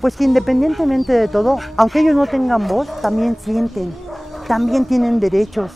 pues que independientemente de todo, aunque ellos no tengan voz, también sienten, también tienen derechos,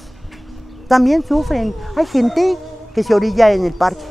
también sufren. Hay gente que se orilla en el parque,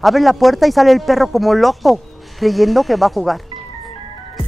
abre la puerta y sale el perro como loco, creyendo que va a jugar.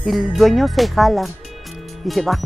El dueño se jala y se va.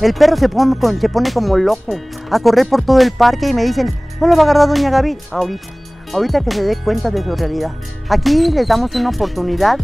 El perro se pone, se pone como loco a correr por todo el parque y me dicen, ¿no lo va a agarrar doña Gaby? Ahorita, ahorita que se dé cuenta de su realidad. Aquí les damos una oportunidad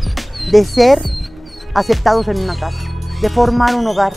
de ser aceptados en una casa, de formar un hogar,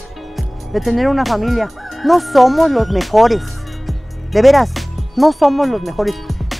de tener una familia. No somos los mejores, de veras, no somos los mejores,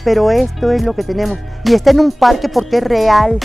pero esto es lo que tenemos. Y está en un parque porque es real.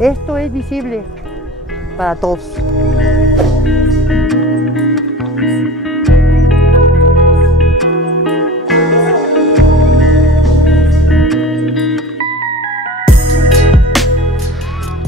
Esto es visible para todos.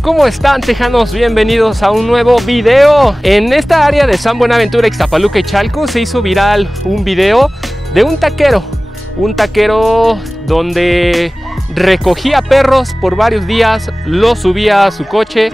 ¿Cómo están tejanos? Bienvenidos a un nuevo video. En esta área de San Buenaventura, Ixtapaluca y Chalco se hizo viral un video de un taquero. Un taquero donde recogía perros por varios días, los subía a su coche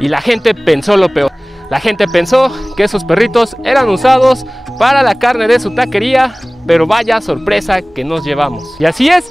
y la gente pensó lo peor. La gente pensó que esos perritos eran usados para la carne de su taquería, pero vaya sorpresa que nos llevamos. Y así es,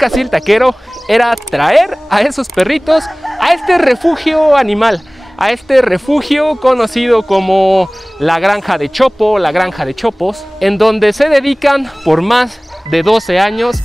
hacía el taquero era traer a esos perritos a este refugio animal, a este refugio conocido como la granja de Chopo, la granja de Chopos, en donde se dedican por más de 12 años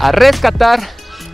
a rescatar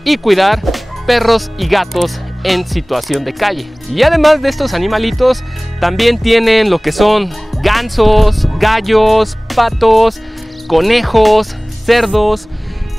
y cuidar perros y gatos en situación de calle. Y además de estos animalitos, también tienen lo que son gansos, gallos, patos, conejos, cerdos,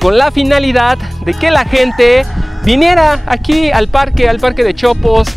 con la finalidad de que la gente viniera aquí al parque, al parque de Chopos,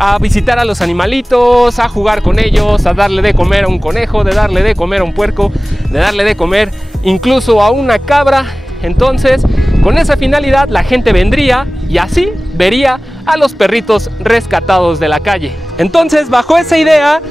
a visitar a los animalitos, a jugar con ellos, a darle de comer a un conejo, de darle de comer a un puerco, de darle de comer incluso a una cabra. Entonces, con esa finalidad la gente vendría y así vería a los perritos rescatados de la calle. Entonces, bajo esa idea,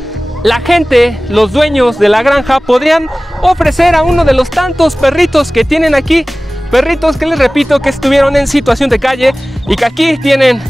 la gente, los dueños de la granja, podrían ofrecer a uno de los tantos perritos que tienen aquí Perritos que les repito que estuvieron en situación de calle y que aquí tienen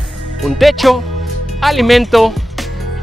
un techo, alimento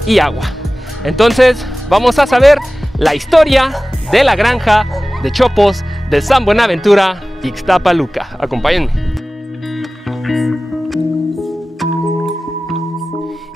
y agua. Entonces vamos a saber la historia de la granja de Chopos de San Buenaventura, Ixtapaluca. Acompáñenme.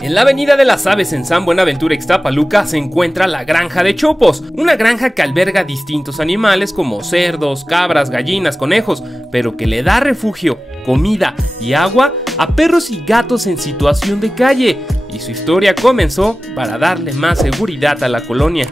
En la Avenida de las Aves en San Buenaventura, Ixtapaluca, se encuentra la Granja de Chopos, una granja que alberga distintos animales como cerdos, cabras, gallinas, conejos, pero que le da refugio, comida y agua a perros y gatos en situación de calle. Y su historia comenzó para darle más seguridad a la colonia.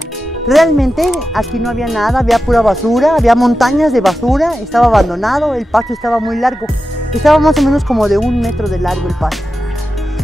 Realmente aquí no había nada, había pura basura, había montañas de basura, estaba abandonado, el pasto estaba muy largo, estaba más o menos como de un metro de largo el pasto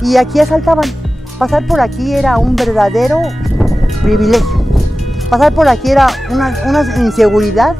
y aquí asaltaban. Pasar por aquí era un verdadero privilegio. Pasar por aquí era una, inseguridad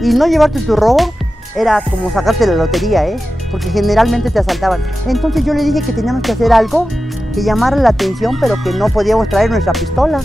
y no llevarte tu robo era como sacarte la lotería, ¿eh? porque generalmente te asaltaban. Entonces yo le dije que teníamos que hacer algo que llamara la atención, pero que no podíamos traer nuestra pistola,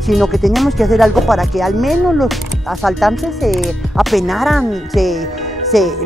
sino que teníamos que hacer algo para que al menos los asaltantes se apenaran, se,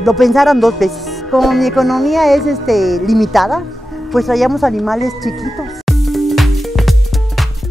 lo pensaran dos veces. Como mi economía es este, limitada, pues traíamos animales chiquitos.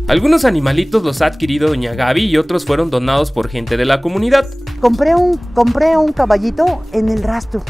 Algunos animalitos los ha adquirido doña Gaby y otros fueron donados por gente de la comunidad. Compré un, compré un caballito en el rastro.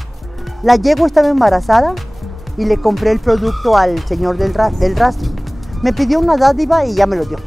La yegua estaba embarazada y le compré el producto al señor del, del rastro. Me pidió una dádiva y ya me lo dio.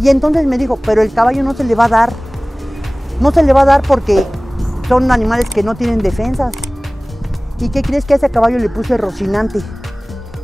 Y entonces me dijo, pero el caballo no se le va a dar. No se le va a dar porque son animales que no tienen defensas. ¿Y qué crees que a ese caballo le puse rocinante?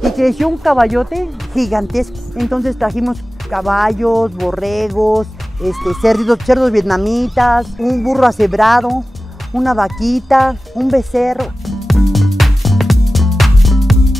Y creció un caballote gigantesco. Entonces trajimos caballos, borregos, este, cerdos, cerdos vietnamitas, un burro acebrado, una vaquita, un becerro.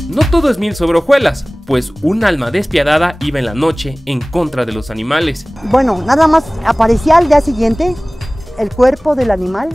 No todo es mil sobre hojuelas, pues un alma despiadada iba en la noche en contra de los animales. Bueno, nada más aparecía al día siguiente el cuerpo del animal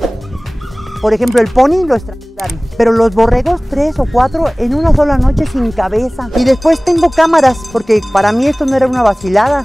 por ejemplo, el pony lo estrangularon, pero los borregos tres o cuatro en una sola noche sin cabeza. Y después tengo cámaras, porque para mí esto no era una vacilada.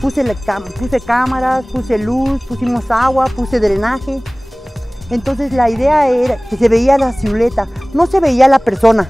Puse, puse cámaras, puse luz, pusimos agua, puse drenaje. Entonces la idea era que se veía la silueta, no se veía la persona,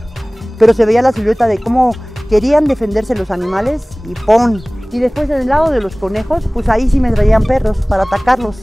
pero se veía la silueta de cómo querían defenderse los animales y ¡pon! Y después del lado de los conejos, pues ahí sí me traían perros para atacarlos.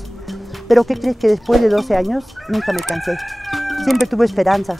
Pero ¿qué crees que después de 12 años nunca me cansé? Siempre tuve esperanza.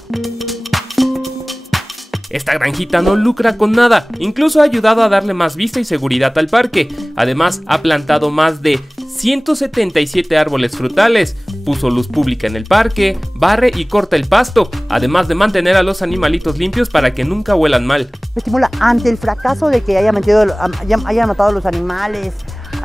Esta granjita no lucra con nada, incluso ha ayudado a darle más vista y seguridad al parque. Además, ha plantado más de 177 árboles frutales, puso luz pública en el parque, barre y corta el pasto, además de mantener a los animalitos limpios para que nunca huelan mal. Estimula ante el fracaso de que haya metido, matado a los animales,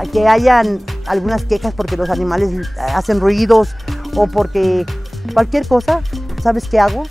que hayan algunas quejas porque los animales hacen ruidos o porque cualquier cosa, ¿sabes qué hago?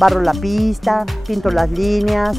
barro la pista, pinto las líneas,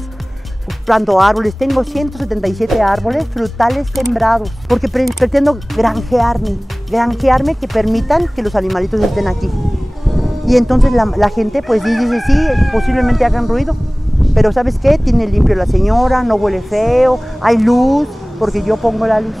planto árboles. Tengo 177 árboles frutales sembrados porque pretendo granjearme, granjearme que permitan que los animalitos estén aquí. Y entonces la, gente pues dice, sí, posiblemente hagan ruido, pero ¿sabes qué? Tiene limpio la señora, no huele feo, hay luz, porque yo pongo la luz.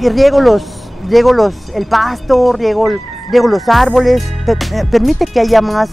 Y riego los, riego los, el pasto, riego, riego los árboles, eh, permite que haya más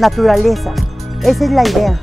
naturaleza. Esa es la idea.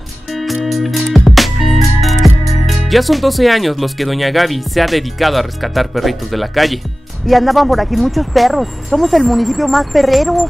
Ya son 12 años los que doña Gaby se ha dedicado a rescatar perritos de la calle. Y andaban por aquí muchos perros. Somos el municipio más perrero.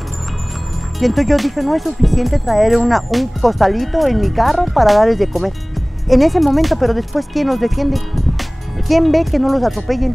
Y entonces yo dije, no es suficiente traer una, un costalito en mi carro para darles de comer. En ese momento, pero después, ¿quién los defiende? ¿Quién ve que no los atropellen?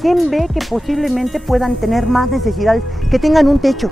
¿Quién ve que posiblemente puedan tener más necesidades? Que tengan un techo.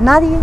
Nadie.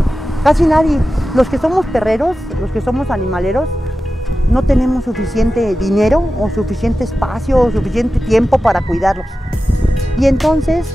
Casi nadie. Los que somos perreros, los que somos animaleros, no tenemos suficiente dinero o suficiente espacio o suficiente tiempo para cuidarlos. Y entonces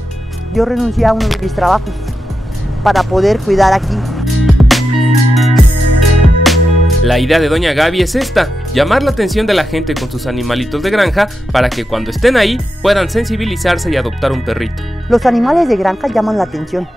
yo renuncié a uno de mis trabajos para poder cuidar aquí. La idea de Doña Gaby es esta, llamar la atención de la gente con sus animalitos de granja para que cuando estén ahí puedan sensibilizarse y adoptar un perrito. Los animales de granja llaman la atención,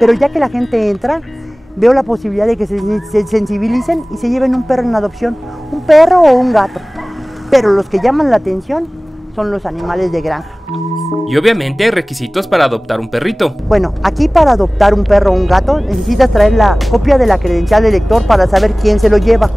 pero ya que la gente entra, veo la posibilidad de que se, sensibilicen y se lleven un perro en adopción, un perro o un gato. Pero los que llaman la atención son los animales de granja. Y obviamente hay requisitos para adoptar un perrito. Bueno, aquí para adoptar un perro o un gato necesitas traer la copia de la credencial del lector para saber quién se lo lleva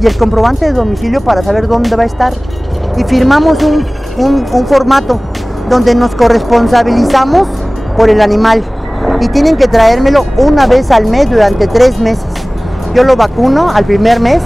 y el comprobante de domicilio para saber dónde va a estar. Y firmamos un, un formato donde nos corresponsabilizamos por el animal y tienen que traérmelo una vez al mes durante tres meses. Yo lo vacuno al primer mes,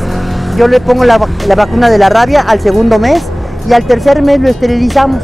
yo le pongo la, vacuna de la rabia al segundo mes y al tercer mes lo esterilizamos.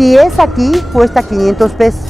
Si es aquí, cuesta 500 pesos,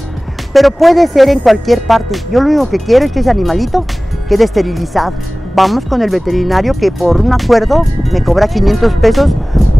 pero puede ser en cualquier parte. Yo lo único que quiero es que ese animalito quede esterilizado. Vamos con el veterinario que por un acuerdo me cobra 500 pesos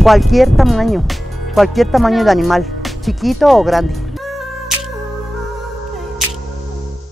cualquier tamaño, cualquier tamaño de animal, chiquito o grande.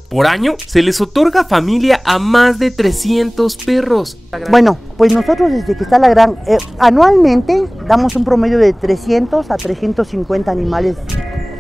Por año se les otorga familia a más de 300 perros. Bueno, pues nosotros desde que está la gran... Eh, anualmente damos un promedio de 300 a 350 animales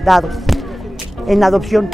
dados en adopción,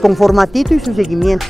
con formatito y su seguimiento.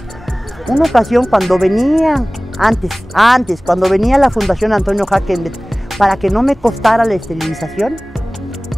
Una ocasión cuando venía, antes, antes, cuando venía la Fundación Antonio Hackenberg, para que no me costara la esterilización,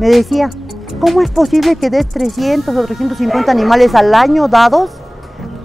me decía, ¿cómo es posible que des 300 o 350 animales al año dados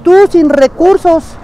tú sin recursos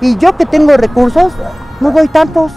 y yo que tengo recursos, no doy tantos.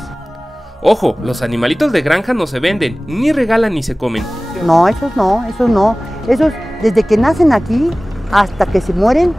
Ojo, los animalitos de granja no se venden, ni regalan ni se comen. No, esos no, esos no. Esos desde que nacen aquí hasta que se mueren,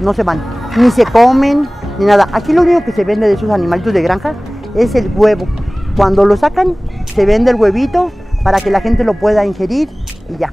no se van. Ni se comen, ni nada. Aquí lo único que se vende de esos animalitos de granja es el huevo. Cuando lo sacan, se vende el huevito para que la gente lo pueda ingerir y ya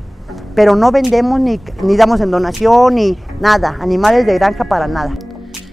pero no vendemos ni, damos en donación ni nada, animales de granja para nada.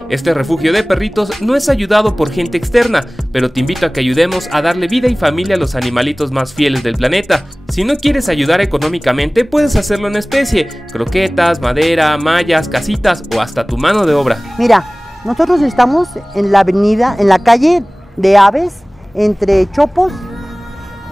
Este refugio de perritos no es ayudado por gente externa, pero te invito a que ayudemos a darle vida y familia a los animalitos más fieles del planeta. Si no quieres ayudar económicamente, puedes hacerlo en especie, croquetas, madera, mallas, casitas o hasta tu mano de obra. Mira, nosotros estamos en la avenida, en la calle de Aves, entre Chopos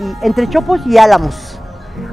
y, entre Chopos y Álamos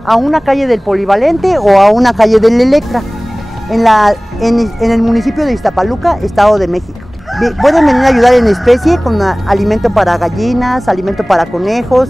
a una calle del Polivalente o a una calle del Electra, en, la, en, el municipio de Iztapaluca, Estado de México. Pueden venir a ayudar en especie con alimento para gallinas, alimento para conejos,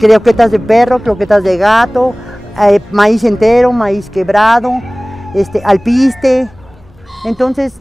croquetas de perro, croquetas de gato, eh, maíz entero, maíz quebrado, este, alpiste, entonces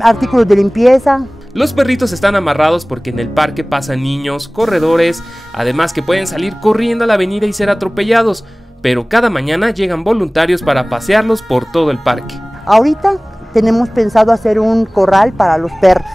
artículos de limpieza. Los perritos están amarrados porque en el parque pasan niños, corredores, además que pueden salir corriendo a la avenida y ser atropellados, pero cada mañana llegan voluntarios para pasearlos por todo el parque. Ahorita tenemos pensado hacer un corral para los perros,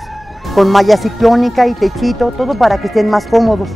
con malla ciclónica y techito, todo para que estén más cómodos.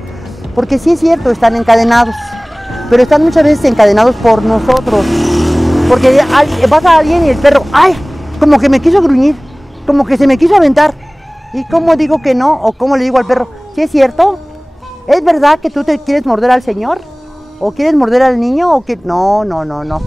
Porque sí es cierto, están encadenados, pero están muchas veces encadenados por nosotros. Porque pasa alguien y el perro, ¡ay! Como que me quiso gruñir, como que se me quiso aventar. ¿Y cómo digo que no? ¿O cómo le digo al perro? ¿Sí es cierto? ¿Es verdad que tú te quieres morder al señor? ¿O quieres morder al niño? ¿O que No, no, no, no.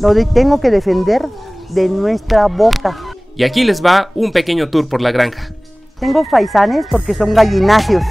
Lo tengo que defender de nuestra boca. Y aquí les va un pequeño tour por la granja. Tengo faisanes porque son gallinacios.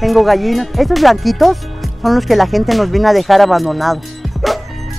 Tengo gallinas. Estos blanquitos son los que la gente nos viene a dejar abandonados.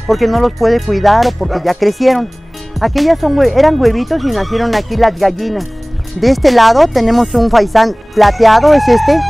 Porque no los puede cuidar o porque ya crecieron. Aquellas son, eran huevitos y nacieron aquí las gallinas. De este lado tenemos un faisán plateado, es este.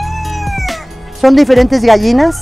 Son diferentes gallinas,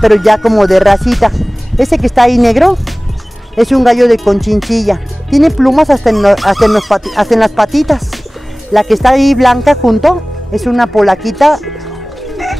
pero ya como de racita. Ese que está ahí negro es un gallo de conchinchilla. Tiene plumas hasta en, las patitas. La que está ahí blanca junto es una polaquita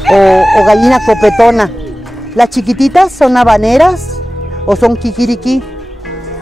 o, o, gallina copetona. Las chiquititas son habaneras o son kikiriki.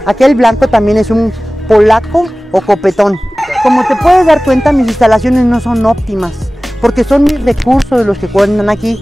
Aquel blanco también es un polaco o copetón. Como te puedes dar cuenta, mis instalaciones no son óptimas, porque son mis recursos los que cuentan aquí.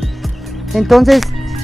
Entonces,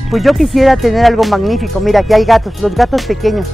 pues yo quisiera tener algo magnífico. Mira, aquí hay gatos, los gatos pequeños.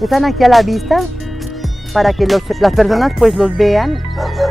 Están aquí a la vista para que las personas pues los vean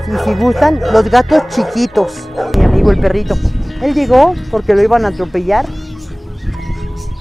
y si gustan, los gatos chiquitos. Mi amigo el perrito. Él llegó porque lo iban a atropellar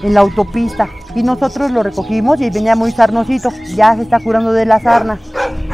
en la autopista y nosotros lo recogimos y venía muy sarnosito. Ya se está curando de la sarna.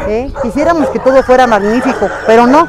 ¿Eh? Quisiéramos que todo fuera magnífico, pero no,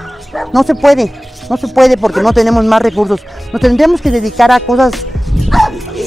no se puede, no se puede porque no tenemos más recursos. Nos tendríamos que dedicar a cosas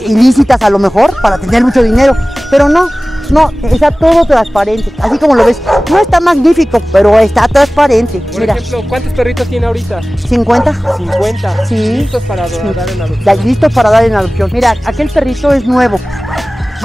ilícitas a lo mejor para tener mucho dinero, pero no, no, está todo transparente, así como lo ves. No está magnífico, pero está transparente. Por ejemplo, ¿cuántos perritos tiene ahorita? 50. 50. Sí. Listos para dar en adopción. Listos para dar en adopción. Mira, aquel perrito es nuevo.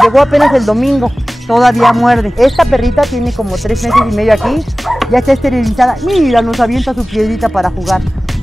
Llegó apenas el domingo todavía muerde. Esta perrita tiene como tres meses y medio aquí, ya está esterilizada. Mira, nos avienta su piedrita para jugar.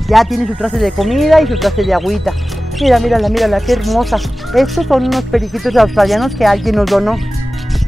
Ya tiene su traste de comida y su traste de agüita. Mira, mírala, mírala, qué hermosa. Estos son unos periquitos australianos que alguien nos donó.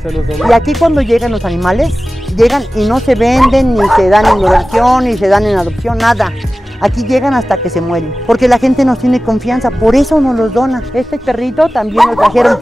Se los donó. Y aquí cuando llegan los animales, llegan y no se venden, ni se dan en donación, ni se dan en adopción, nada. Aquí llegan hasta que se mueren, porque la gente nos tiene confianza, por eso nos los dona. Este perrito también lo trajeron.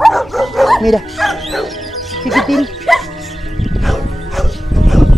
Mira, chiquitín.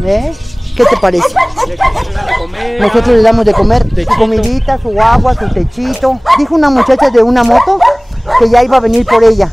¿Eh? ¿Qué te parece? Nosotros le damos de comer su comidita, su agua, su techito. Dijo una muchacha de una moto que ya iba a venir por ella.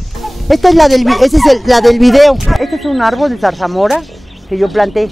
Esta es la del, esa es la del video. Este es un árbol de zarzamora que yo planté.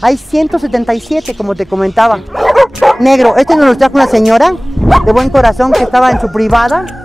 Hay 177, como te comentaba. Negro, este nos lo trajo una señora de buen corazón que estaba en su privada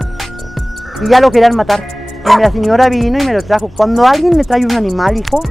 y ya lo querían matar. Y la señora vino y me lo trajo. Cuando alguien me trae un animal, hijo,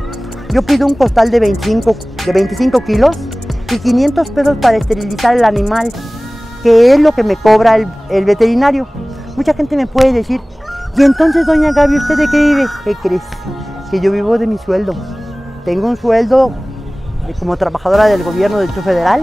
yo pido un costal de 25, de 25 kilos y 500 pesos para esterilizar el animal, que es lo que me cobra el, veterinario. Mucha gente me puede decir, y entonces, doña Gaby, ¿usted de qué vive? ¿Qué crees? Que yo vivo de mi sueldo. Tengo un sueldo como trabajadora del gobierno del federal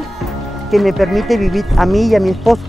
que me permite vivir a mí y a mi esposo.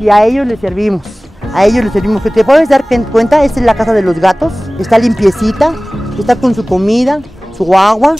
Y a ellos les servimos a ellos les servimos. Te puedes dar cuenta, esta es la casa de los gatos, está limpiecita, está con su comida, su agua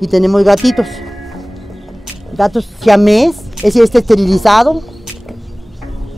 y tenemos gatitos. Gatos siamés, ese está esterilizado.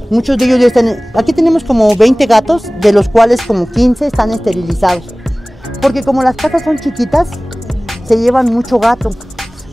Muchos de ellos ya están, aquí tenemos como 20 gatos, de los cuales como 15 están esterilizados. Porque como las casas son chiquitas, se llevan mucho gato.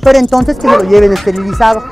Pero entonces que se lo lleven esterilizado.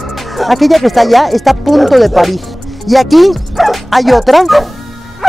Aquella que está allá está a punto de parir. Y aquí hay otra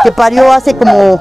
que parió hace como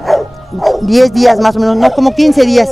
10 días más o menos, no, como 15 días,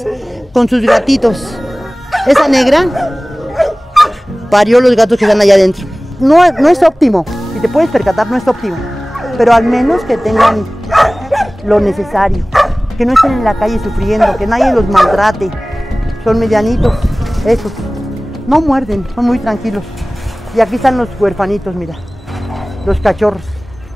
con sus gatitos. Esa negra parió los gatos que están allá adentro. No, no es óptimo, si te puedes percatar, no es óptimo, pero al menos que tengan lo necesario, que no estén en la calle sufriendo, que nadie los maltrate. Son medianitos, esos. No muerden, son muy tranquilos. Y aquí están los huerfanitos, mira los cachorros.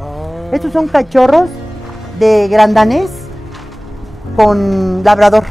Ah. Estos son cachorros de grandanés con labrador.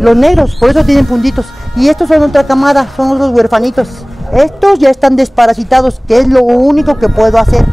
Los negros, por eso tienen puntitos. Y estos son otra camada, son los huerfanitos. Estos ya están desparasitados, que es lo único que puedo hacer.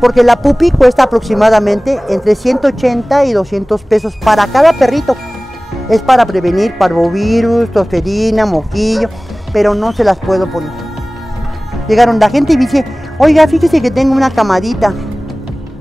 Porque la pupi cuesta aproximadamente entre 180 y 200 pesos para cada perrito. Es para prevenir parvovirus, tosferina, moquillo, pero no se las puedo poner. Llegaron la gente y dice, oiga, fíjese que tengo una camadita.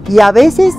Y a veces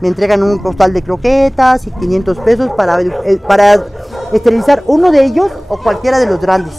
me entregan un costal de croquetas y 500 pesos para, para esterilizar uno de ellos o cualquiera de los grandes.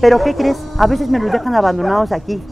Pero ¿qué crees? A veces me los dejan abandonados aquí.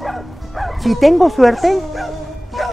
Si tengo suerte,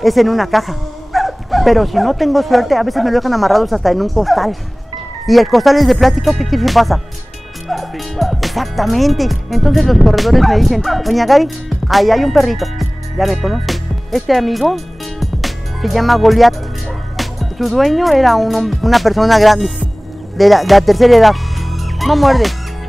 es en una caja. Pero si no tengo suerte, a veces me lo dejan amarrados hasta en un costal. Y el costal es de plástico, ¿qué crees que pasa? Exactamente. Entonces los corredores me dicen, doña Gaby, ahí hay un perrito. Ya me conocen. Este amigo se llama Goliat. Su dueño era una persona grande, de la, tercera edad. No muerde,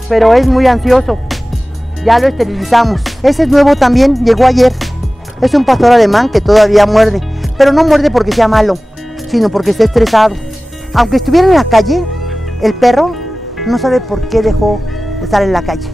pero es muy ansioso. Ya lo esterilizamos. Ese es nuevo también, llegó ayer. Es un pastor alemán que todavía muerde, pero no muerde porque sea malo, sino porque está estresado. Aunque estuviera en la calle, el perro no sabe por qué dejó de estar en la calle.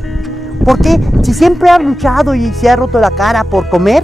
¿Por qué? Si siempre ha luchado y se ha roto la cara por comer,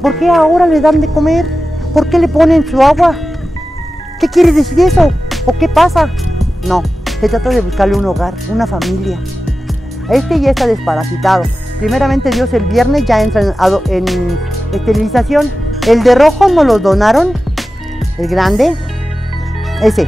¿por qué ahora le dan de comer? ¿Por qué le ponen su agua? ¿Qué quiere decir eso? ¿O qué pasa? No, se trata de buscarle un hogar, una familia. Este ya está desparasitado. Primeramente Dios el viernes ya entra en, esterilización. El de rojo nos lo donaron, el grande, ese.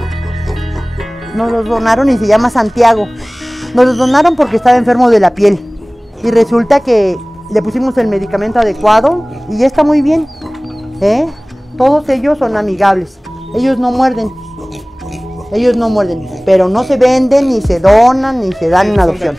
Nos lo donaron y se llama Santiago. Nos lo donaron porque estaba enfermo de la piel. Y resulta que le pusimos el medicamento adecuado y ya está muy bien. ¿eh? Todos ellos son amigables. Ellos no muerden. Ellos no muerden. Pero no se venden, ni se donan, ni se dan en adopción.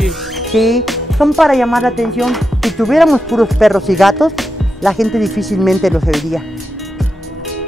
Sí, son para llamar la atención. Si tuviéramos puros perros y gatos, la gente difícilmente los vería.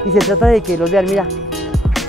Y se trata de que los vean, mira,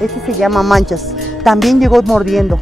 este se llama manchas. También llegó mordiendo.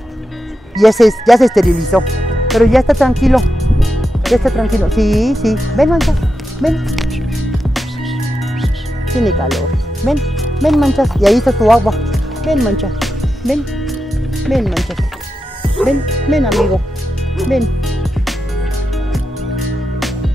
Y ya se, ya se esterilizó. Pero ya está tranquilo. Ya está tranquilo. Sí, sí. Ven, manchas. Ven. Tiene calor. Ven, ven manchas. Y ahí está tu agua. Ven manchas. Ven, ven manchas. Ven, ven amigo. Ven.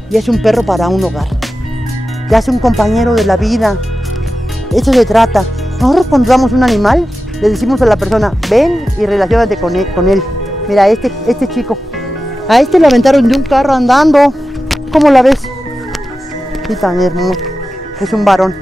Y es un perro para un hogar. Ya es un compañero de la vida. Eso se trata. Nosotros cuando damos un animal, le decimos a la persona, ven y relacionate con él. Con él. Mira, este, este chico. A este le aventaron de un carro andando. ¿Cómo la ves? Es un varón.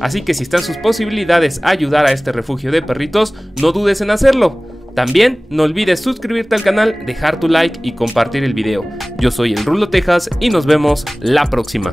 Así que si están sus posibilidades ayudar a este refugio de perritos, no dudes en hacerlo. También no olvides suscribirte al canal, dejar tu like y compartir el video. Yo soy el Rulo Texas y nos vemos la próxima.